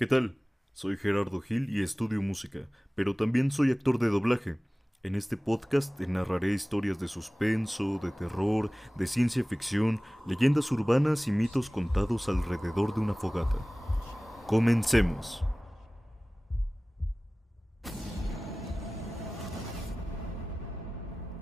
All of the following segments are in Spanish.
¿Qué tal? Soy Gerardo Gil y estudio música, pero también soy actor de doblaje. En este podcast te narraré historias de suspenso, de terror, de ciencia ficción, leyendas urbanas y mitos contados alrededor de una fogata. Comencemos.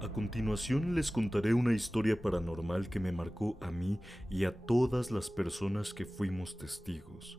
A continuación les contaré una historia paranormal que me marcó a mí y a todas las personas que fuimos testigos.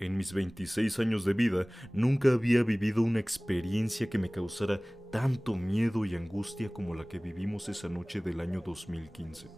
En mis 26 años de vida nunca había vivido una experiencia que me causara tanto miedo y angustia como la que vivimos esa noche del año 2015.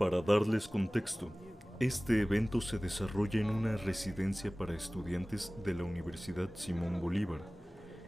Para darles contexto, este evento se desarrolla en una residencia para estudiantes de la Universidad Simón Bolívar.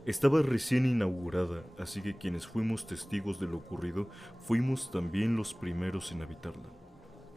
Estaba recién inaugurada, así que quienes fuimos testigos de lo ocurrido fuimos también los primeros en habitarla.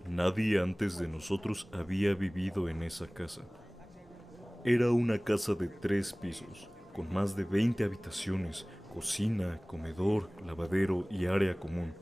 Nadie antes de nosotros había vivido en esa casa. Era una casa de tres pisos, con más de 20 habitaciones, cocina, comedor, lavadero y área común,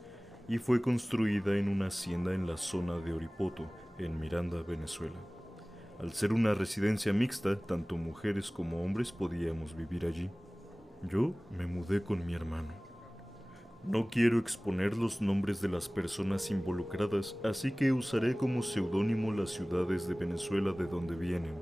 y fue construida en una hacienda en la zona de Oripoto, en Miranda, Venezuela. Al ser una residencia mixta, tanto mujeres como hombres podíamos vivir allí. Yo me mudé con mi hermano. No quiero exponer los nombres de las personas involucradas, así que usaré como seudónimo las ciudades de Venezuela de donde vienen.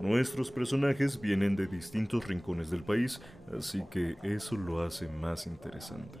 Nuestros personajes vienen de distintos rincones del país, así que eso lo hace más interesante.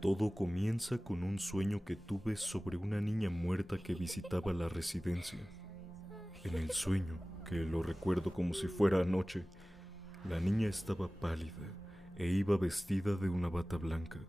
Todo comienza con un sueño que tuve sobre una niña muerta que visitaba la residencia. En el sueño, que lo recuerdo como si fuera anoche, la niña estaba pálida e iba vestida de una bata blanca.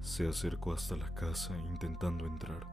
Se acercó hasta la casa intentando entrar.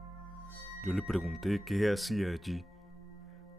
Yo le pregunté qué hacía allí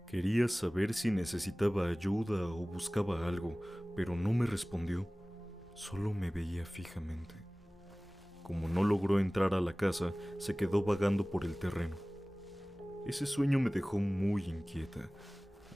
Quería saber si necesitaba ayuda o buscaba algo, pero no me respondió. Solo me veía fijamente. Como no logró entrar a la casa, se quedó vagando por el terreno. Ese sueño me dejó muy inquieta,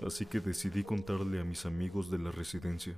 así que decidí contarle a mis amigos de la residencia.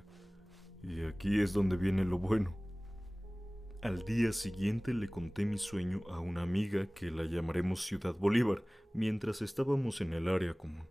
Y aquí es donde viene lo bueno. Al día siguiente le conté mi sueño a una amiga que la llamaremos Ciudad Bolívar, mientras estábamos en el área común.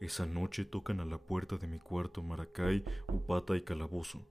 Esa noche tocan a la puerta de mi cuarto Maracay, Upata y Calabozo.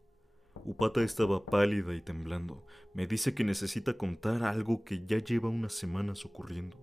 Upata estaba pálida y temblando. Me dice que necesita contar algo que ya lleva unas semanas ocurriendo.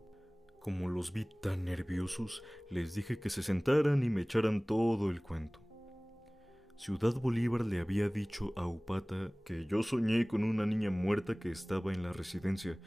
Como los vi tan nerviosos, les dije que se sentaran y me echaran todo el cuento. Ciudad Bolívar le había dicho a Upata que yo soñé con una niña muerta que estaba en la residencia.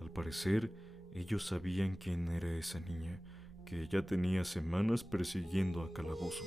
Al parecer, ellos sabían quién era esa niña que ya tenía semanas persiguiendo a Calabozo.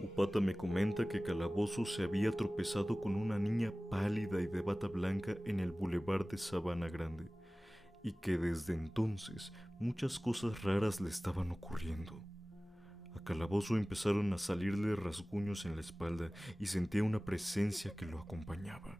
Upata me comenta que Calabozo se había tropezado con una niña pálida y de bata blanca en el bulevar de Sabana Grande, y que desde entonces muchas cosas raras le estaban ocurriendo. A Calabozo empezaron a salirle rasguños en la espalda y sentía una presencia que lo acompañaba.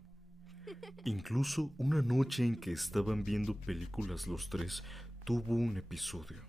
Incluso una noche en que estaban viendo películas los tres, tuvo un episodio.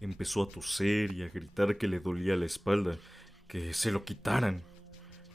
Empezó a toser y a gritar que le dolía la espalda, que se lo quitaran.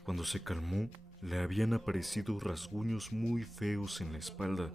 Cuando se calmó, le habían aparecido rasguños muy feos en la espalda,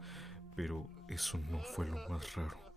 pero eso no fue lo más raro.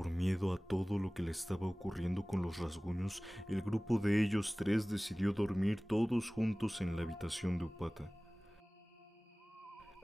Por miedo a todo lo que le estaba ocurriendo con los rasguños, el grupo de ellos tres decidió dormir todos juntos en la habitación de Upata.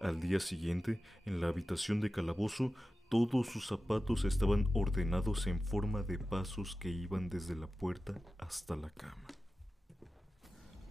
Al día siguiente, en la habitación de Calabozo, todos sus zapatos estaban ordenados en forma de pasos que iban desde la puerta hasta la cama.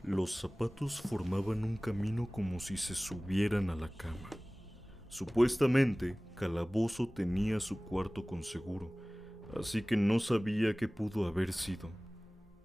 Los zapatos formaban un camino como si se subieran a la cama. Supuestamente, Calabozo tenía su cuarto con seguro, así que no sabía qué pudo haber sido.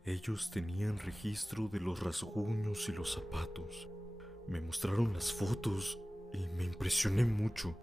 Ellos tenían registro de los rasguños y los zapatos. Me mostraron las fotos y me impresioné mucho.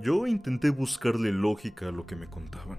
Yo intenté buscarle lógica a lo que me contaban,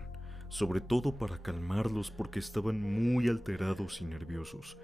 sobre todo para calmarlos porque estaban muy alterados y nerviosos.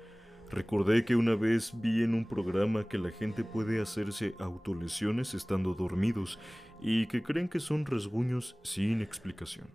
Recordé que una vez vi en un programa que la gente puede hacerse autolesiones estando dormidos y que creen que son rasguños sin explicación.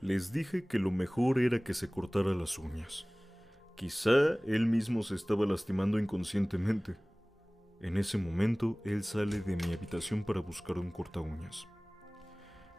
Les dije que lo mejor era que se cortara las uñas. Quizá él mismo se estaba lastimando inconscientemente. En ese momento, él sale de mi habitación para buscar un corta uñas.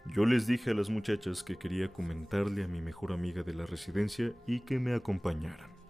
Yo les dije a las muchachas que quería comentarle a mi mejor amiga de la residencia y que me acompañaran.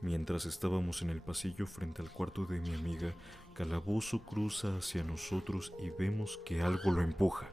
Mientras estábamos en el pasillo frente al cuarto de mi amiga, Calabozo cruza hacia nosotros y vemos que algo lo empuja.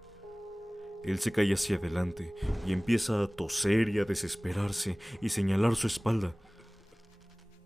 Él se cae hacia adelante y empieza a toser y a desesperarse y señalar su espalda.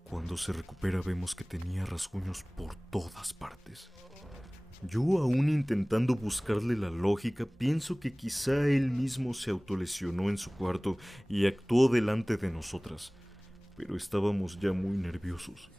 Cuando se recupera vemos que tenía rasguños por todas partes. Yo aún intentando buscarle la lógica, pienso que quizá él mismo se autolesionó en su cuarto y actuó delante de nosotras, pero estábamos ya muy nerviosos.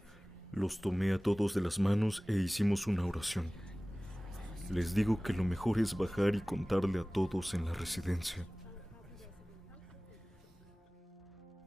Los tomé a todos de las manos e hicimos una oración. Les digo que lo mejor es bajar y contarle a todos en la residencia.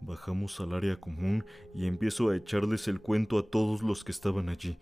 Bajamos al área común y empiezo a echarles el cuento a todos los que estaban allí.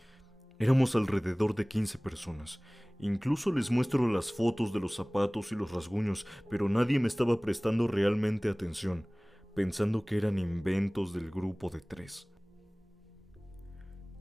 Éramos alrededor de 15 personas. Incluso les muestro las fotos de los zapatos y los rasguños, pero nadie me estaba prestando realmente atención, pensando que eran inventos del grupo de tres.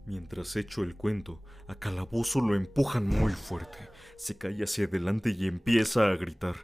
Mientras echo el cuento, a Calabozo lo empujan muy fuerte. Se cae hacia adelante y empieza a gritar.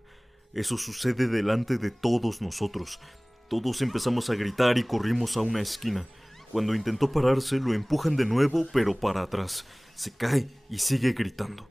Eso sucede delante de todos nosotros. Todos empezamos a gritar y corrimos a una esquina. Cuando intentó pararse, lo empujan de nuevo, pero para atrás. Se cae y sigue gritando.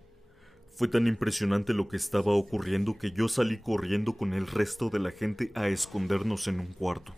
Fue tan impresionante lo que estaba ocurriendo que yo salí corriendo con el resto de la gente a escondernos en un cuarto.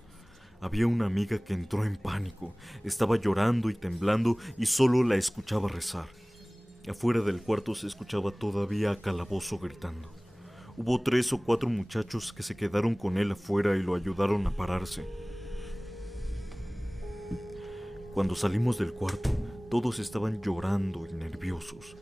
Había una amiga que entró en pánico, estaba llorando y temblando y solo la escuchaba rezar. Afuera del cuarto se escuchaba todavía a Calabozo gritando. Hubo tres o cuatro muchachos que se quedaron con él afuera y lo ayudaron a pararse. Cuando salimos del cuarto, todos estaban llorando y nerviosos.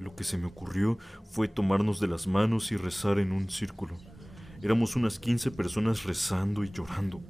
Lo que se me ocurrió fue tomarnos de las manos y rezar en un círculo. Éramos unas 15 personas rezando y llorando.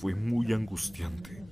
Fue muy angustiante.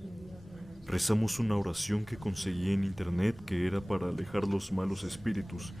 Rezamos una oración que conseguí en internet que era para alejar los malos espíritus.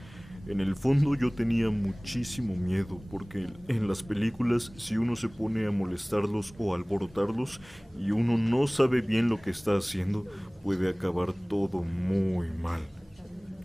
En el fondo yo tenía muchísimo miedo porque en las películas si uno se pone a molestarlos o alborotarlos y uno no sabe bien lo que está haciendo, puede acabar todo muy mal.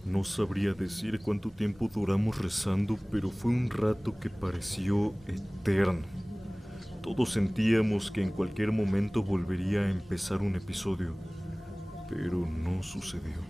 No sabría decir cuánto tiempo duramos rezando, pero fue un rato que pareció eterno. Todos sentíamos que en cualquier momento volvería a empezar un episodio, pero no sucedió.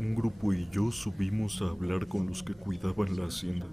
Un grupo y yo subimos a hablar con los que cuidaban la hacienda.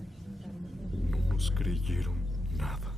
No nos creyeron nada.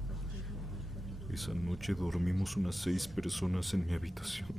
Esa noche dormimos unas seis personas en mi habitación.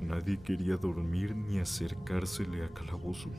Nadie quería dormir ni acercársele a Calabozo.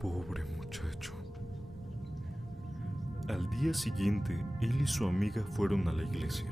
Pobre muchacho. Al día siguiente, él y su amiga fueron a la iglesia.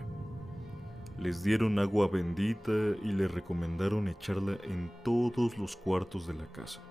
Les dieron agua bendita y le recomendaron echarla en todos los cuartos de la casa.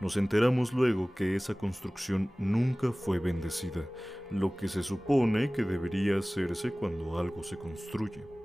Nos enteramos luego que esa construcción nunca fue bendecida, lo que se supone que debería hacerse cuando algo se construye.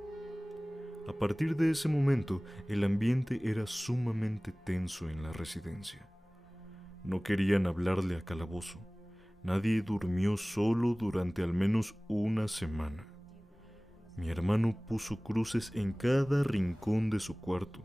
A partir de ese momento, el ambiente era sumamente tenso en la residencia. No querían hablarle a Calabozo. Nadie durmió solo durante al menos una semana. Mi hermano puso cruces en cada rincón de su cuarto.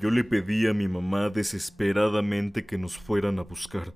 Yo le pedí a mi mamá desesperadamente que nos fueran a buscar.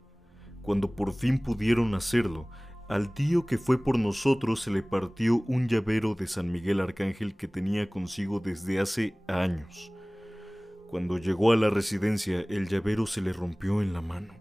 Cuando por fin pudieron hacerlo, al tío que fue por nosotros se le partió un llavero de San Miguel Arcángel que tenía consigo desde hace años. Cuando llegó a la residencia, el llavero se le rompió en la mano.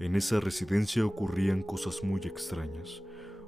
En esa residencia ocurrían cosas muy extrañas.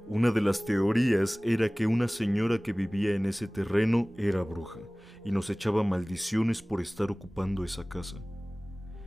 Una de las teorías era que una señora que vivía en ese terreno era bruja y nos echaba maldiciones por estar ocupando esa casa.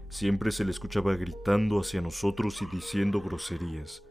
Siempre se le escuchaba gritando hacia nosotros y diciendo groserías.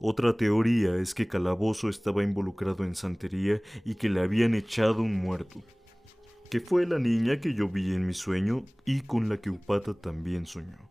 Otra teoría es que Calabozo estaba involucrado en santería y que le habían echado un muerto, que fue la niña que yo vi en mi sueño y con la que Upata también soñó.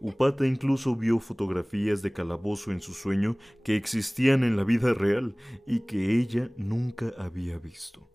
Upata incluso vio fotografías de Calabozo en su sueño que existían en la vida real y que ella nunca había visto.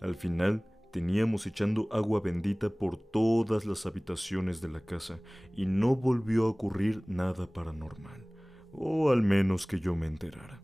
Al final, teníamos echando agua bendita por todas las habitaciones de la casa y no volvió a ocurrir nada paranormal, o al menos que yo me enterara.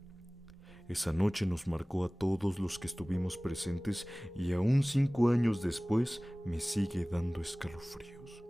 Esa noche nos marcó a todos los que estuvimos presentes y aún cinco años después me sigue dando escalofríos.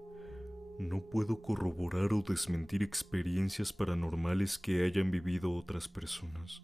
No puedo corroborar o desmentir experiencias paranormales que hayan vivido otras personas,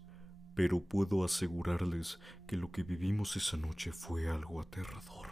pero puedo asegurarles que lo que vivimos esa noche fue algo aterrador.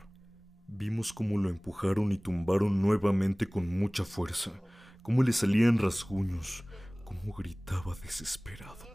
Vimos cómo lo empujaron y tumbaron nuevamente con mucha fuerza, cómo le salían rasguños, gritaba desesperado.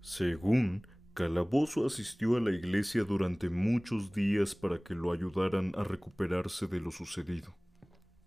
Según, Calabozo asistió a la iglesia durante muchos días para que lo ayudaran a recuperarse de lo sucedido.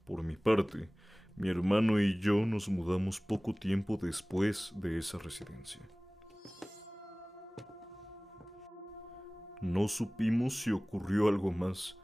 Por mi parte, mi hermano y yo nos mudamos poco tiempo después de esa residencia. No supimos si ocurrió algo más,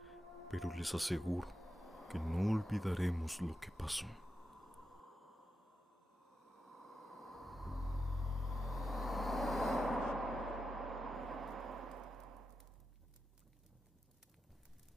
pero les aseguro que no olvidaremos lo que pasó.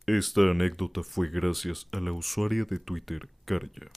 Esta anécdota fue gracias a la usuaria de Twitter Karya.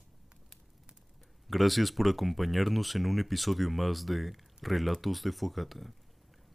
Gracias por acompañarnos en un episodio más de Relatos de Fogata.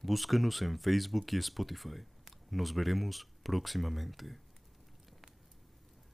Búscanos en Facebook y Spotify. Nos veremos próximamente.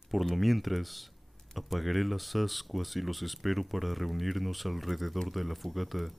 Por lo mientras, apagaré las ascuas y los espero para reunirnos alrededor de la fogata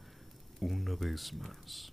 una vez más.